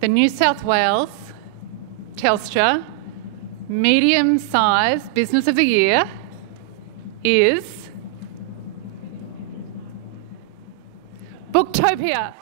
The New South Wales Telstra Medium Size Business of the Year is Booktopia.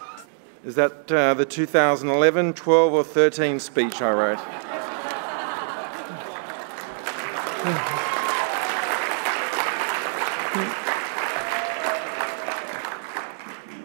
Is that uh, the 2011, 12, or 13 speech I wrote?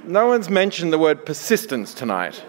no one's mentioned the word persistence tonight.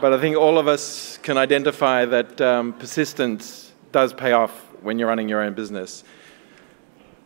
But I think all of us can identify that um, persistence does pay off when you're running your own business.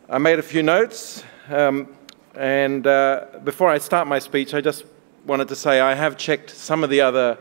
I made a few notes, um, and uh, before I start my speech, I just wanted to say I have checked some of the other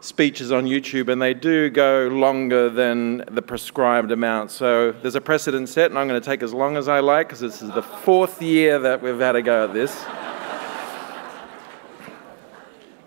speeches on YouTube, and they do go longer than the prescribed amount. So there's a precedent set, and I'm going to take as long as I like because this is the fourth year that we've had a go at this.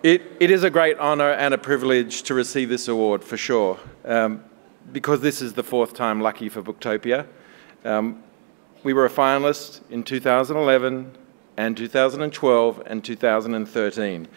It, it is a great honour and a privilege to receive this award for sure, um, because this is the fourth time lucky for Booktopia. Um, we were a finalist in 2011 and 2012 and 2013.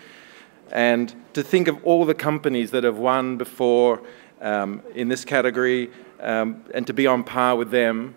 And to think of all the companies that have won before um, in this category um, and to be on par with them,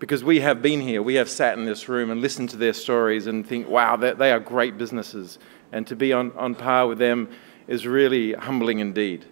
because we have been here, we have sat in this room and listened to their stories and think, wow, they, they are great businesses. And to be on, on par with them is really humbling indeed.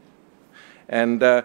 And uh,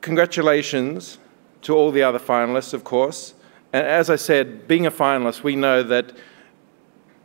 congratulations to all the other finalists, of course. And as I said, being a finalist, we know that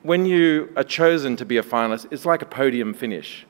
when you are chosen to be a finalist, it's like a podium finish.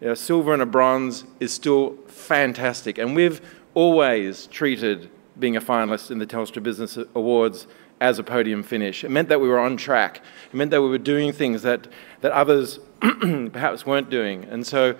You know, silver and a bronze is still fantastic. And we've always treated being a finalist in the Telstra Business Awards as a podium finish. It meant that we were on track. It meant that we were doing things that, that others perhaps weren't doing. And so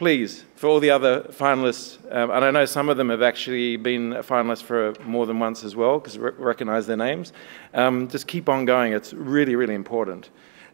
please, for all the other finalists, um, and I know some of them have actually been a finalist for more than once as well, because we recognize their names, um, just keep on going. It's really, really important.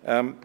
Um,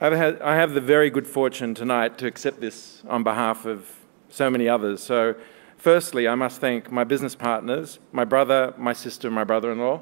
I've had, I have the very good fortune tonight to accept this on behalf of so many others. So, firstly, I must thank my business partners, my brother, my sister, my brother-in-law.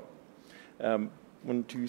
Um, one, two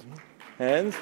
hands.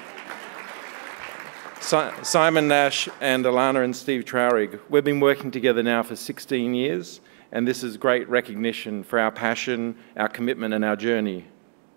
Simon Nash and Alana and Steve Traurig. We've been working together now for 16 years, and this is great recognition for our passion, our commitment, and our journey.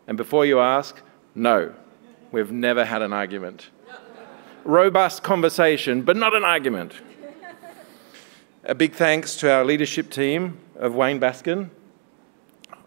And before you ask, no, we've never had an argument. Robust conversation, but not an argument. A big thanks to our leadership team of Wayne Baskin,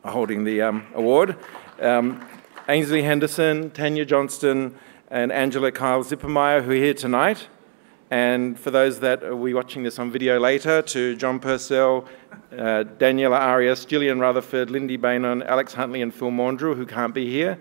holding the um, award, um, Ainsley Henderson, Tanya Johnston, and Angela Kyle Zippermeyer, who are here tonight. And for those that will be watching this on video later, to John Purcell, uh, Daniela Arias, Gillian Rutherford, Lindy Bainon, Alex Huntley, and Phil Maundrell, who can't be here.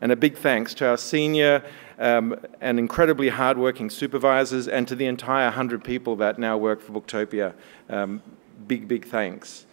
And a big thanks to our senior um, and incredibly hardworking supervisors and to the entire 100 people that now work for Booktopia. Um, big, big thanks.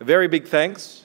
A very big thanks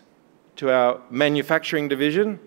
to our manufacturing division,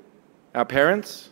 our parents,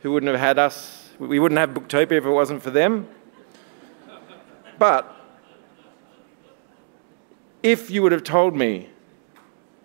who wouldn't have had us, we wouldn't have Booktopia if it wasn't for them. But if you would have told me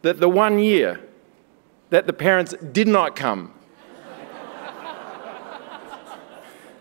that the one year that the parents did not come,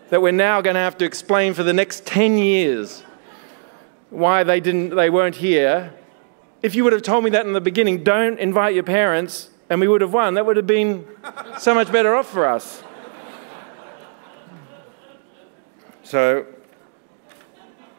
that we're now going to have to explain for the next 10 years why they, didn't, they weren't here, if you would have told me that in the beginning, don't invite your parents, and we would have won, that would have been so much better off for us. So,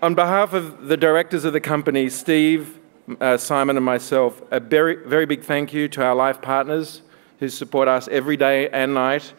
on behalf of the directors of the company, Steve, uh, Simon, and myself, a very, very big thank you to our life partners who support us every day and night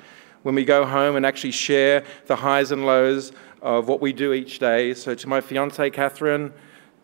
when we go home and actually share the highs and lows of what we do each day. So, to my fiancee, Catherine,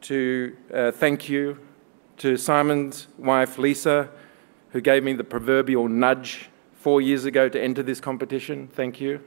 to uh, thank you, to Simon's wife, Lisa, who gave me the proverbial nudge four years ago to enter this competition. Thank you.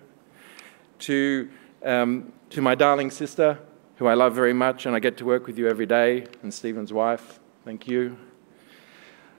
To um, to my darling sister, who I love very much, and I get to work with you every day, and Stephen's wife, thank you.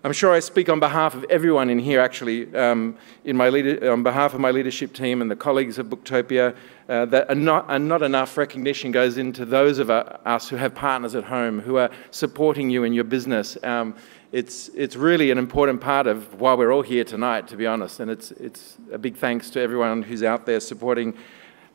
I'm sure I speak on behalf of everyone in here, actually, um, in my on behalf of my leadership team and the colleagues of Booktopia, uh, that not, not, enough recognition goes into those of us who have partners at home who are supporting you in your business. Um, it's, it's really an important part of why we're all here tonight, to be honest, and it's, it's a big thanks to everyone who's out there supporting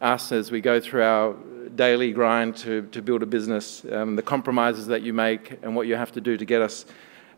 us as we go through our daily grind to, to build a business, um, the compromises that you make, and what you have to do to get us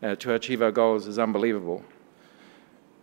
uh, to achieve our goals is unbelievable.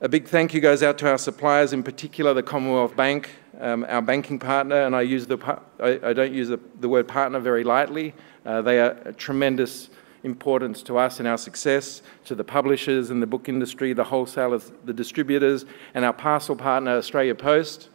A big thank you goes out to our suppliers, in particular the Commonwealth Bank, um, our banking partner, and I, use the, I, I don't use the, the, word partner very lightly. Uh, they are a tremendous importance to us and our success, to the publishers and the book industry, the wholesalers, the distributors, and our parcel partner, Australia Post,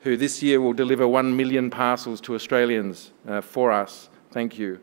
who this year will deliver 1 million parcels to Australians uh, for us. Thank you.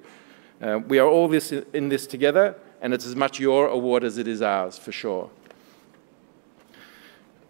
Uh, we are all this in this together, and it's as much your award as it is ours, for sure.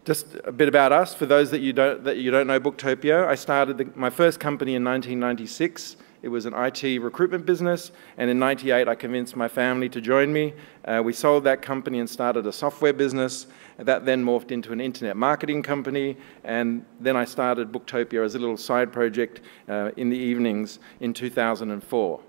Just a bit about us, for those that you don't, that you don't know Booktopia, I started the, my first company in 1996. It was an IT recruitment business, and in 98 I convinced my family to join me. Uh, we sold that company and started a software business. That then morphed into an internet marketing company, and then I started Booktopia as a little side project uh, in the evenings in 2004.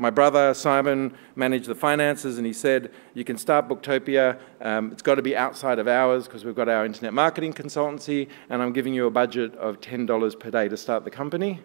My brother Simon managed the finances and he said, you can start Booktopia, um, it's got to be outside of hours because we've got our internet marketing consultancy and I'm giving you a budget of $10 per day to start the company.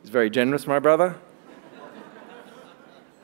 He's very generous, my brother.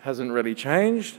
Hasn't really changed.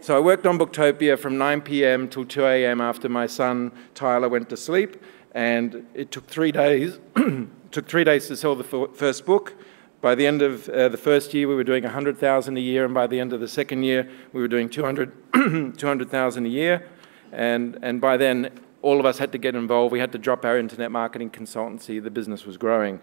So I worked on Booktopia from 9 p.m. till 2 a.m. after my son Tyler went to sleep, and it took three days. took three days to sell the first book. By the end of uh, the first year, we were doing 100,000 a year, and by the end of the second year, we were doing 200,000 200, a year. And, and by then, all of us had to get involved. We had to drop our internet marketing consultancy. The business was growing.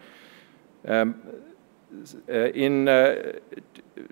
Um, uh, in uh,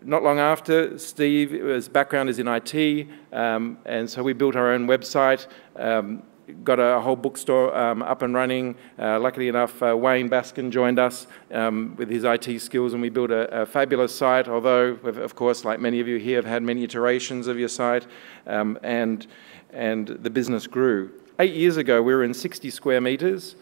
not long after, Steve, his background is in IT, um, and so we built our own website. Um, got a whole bookstore um, up and running. Uh, luckily enough, uh, Wayne Baskin joined us um, with his IT skills, and we built a, a, fabulous site. Although, of course, like many of you here, have had many iterations of your site, um, and and the business grew. Eight years ago, we were in 60 square meters.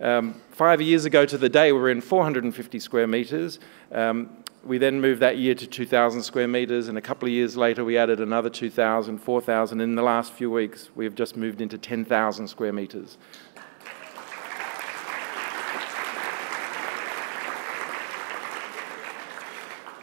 Um, five years ago to the day, we were in 450 square meters. We then moved that year to 2,000 square meters, and a couple of years later, we added another 2,000, 4,000. In the last few weeks, we have just moved into 10,000 square meters.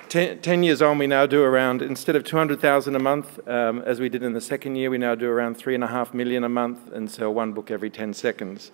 Ten, 10, years on, we now do around, instead of 200,000 a month, um, as we did in the second year, we now do around three and a half million a month and sell one book every 10 seconds.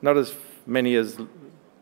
Not as many as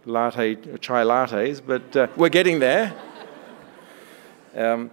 latte, chai lattes, but uh, we're getting there. Um,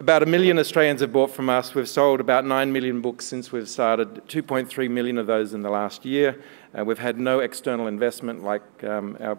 about a million Australians have bought from us. We've sold about 9 million books since we've started, 2.3 million of those in the last year. Uh, we've had no external investment like um, our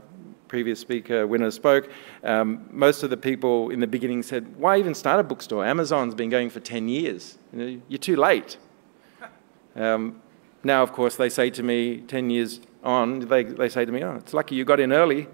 previous speaker, winner spoke, um, most of the people in the beginning said, why even start a bookstore? Amazon's been going for 10 years. You you're too late. Um, now, of course, they say to me, 10 years on, they, they say to me, oh, it's lucky you got in early.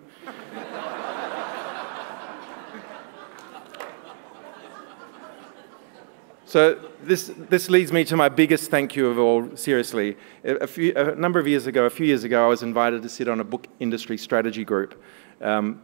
So this, this leads me to my biggest thank you of all, seriously. A, few, a number of years ago, a few years ago, I was invited to sit on a book industry strategy group. Um,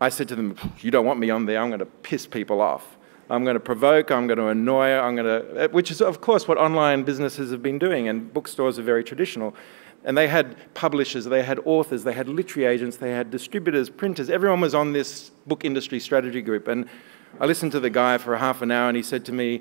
I said to them, you don't want me on there, I'm going to piss people off. I'm going to provoke, I'm going to annoy, I'm going to, uh, which is of course what online businesses have been doing and bookstores are very traditional. And they had publishers, they had authors, they had literary agents, they had distributors, printers, everyone was on this book industry strategy group. And I listened to the guy for half an hour and he said to me,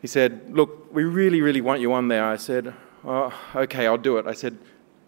he said, Look, we really, really want you on there. I said, oh, Okay, I'll do it. I said,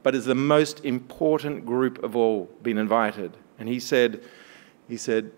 But is the most important group of all been invited? And he said, he said,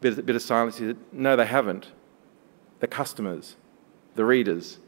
bit, bit of silence. He said, No, they haven't. The customers, the readers.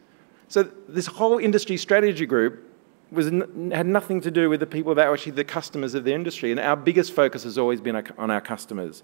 So this whole industry strategy group was, had nothing to do with the people that were actually the customers of the industry. And our biggest focus has always been on our customers.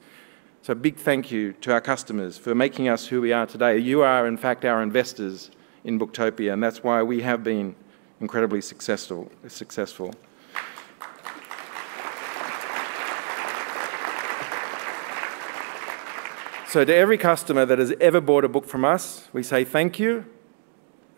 So, big thank you to our customers for making us who we are today. You are, in fact, our investors in Booktopia, and that's why we have been incredibly successful. successful. So, to every customer that has ever bought a book from us, we say thank you.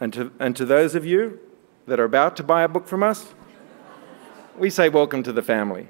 And to, and to those of you that are about to buy a book from us, we say welcome to the family.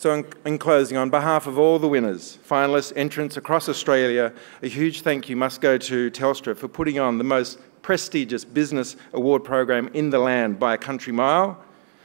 So, in, in, closing, on behalf of all the winners, finalists, entrants across Australia, a huge thank you must go to Telstra for putting on the most prestigious business award program in the land by a country mile.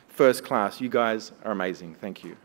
First class. You guys are amazing. Thank you.